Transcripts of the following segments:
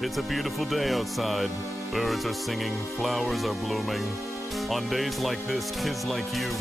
It's a beautiful day outside. Birds are singing, flowers are blooming. On days like this, kids like you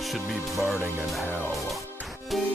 should be burning in hell.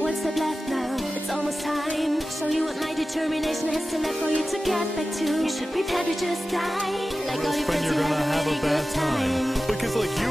One step left now, it's almost time. Show you what my determination has to left for you to get back to. You should prepare to just die. Like all your Friend, friends you're gonna have a bad time. But kids like you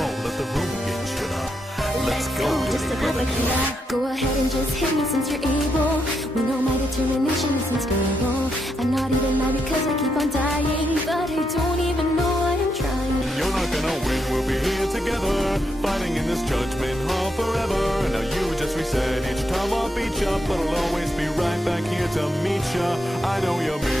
ahead and just hit me since you're able. We know my determination is unstable. I'm not even mad because I keep on dying. But I don't even know I'm trying. You're not gonna win, we'll be here together Fighting in this judgment hall forever now you just reset each time I'll beat ya But I'll always be right back here to meet ya I know you mean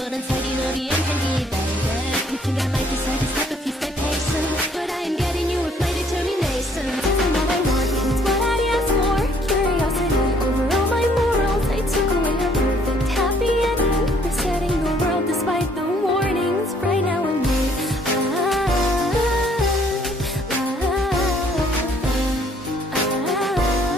But until you know the be baby. You think I might decide to step if you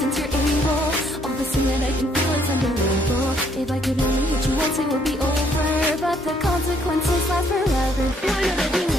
since you're able. All the I can feel is undeniable. If I could only hit you once, it would be over. But the consequences last forever. Of the demons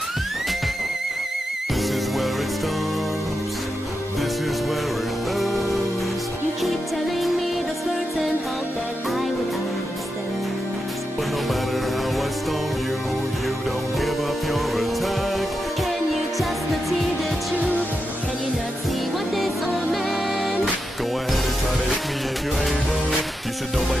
you're able. You should know by